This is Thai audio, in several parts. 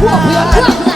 Whoa, we are black.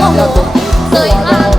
โอ้โหเสยมาก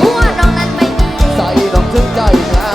หัวน้องนั้นไม่ดีใส่น้องถึงใจนะ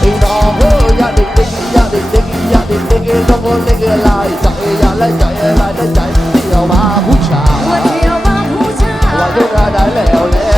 ไอ้น้องเอ้ยอย่าเด็กเด็กอย่าเด็กเด็กอย่าเด็กเด็กต้องคนเล็กลายใจอย่าไล่ใจไล่ใจเที่ยวมาผู้ชายที่ยวมาผู้ชายว่าเที่ได้แล้วและ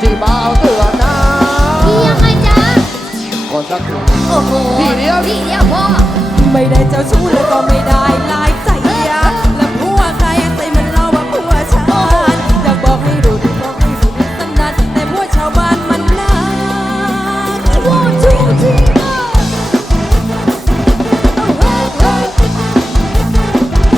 ที่มาเอาเตือนนะยังไงจ๊ะขอสักโอ้โหทีเดียวทีเดียวไม่ได้เจ้าชู้แล้วก็ไม่ได้ลายใจ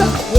샷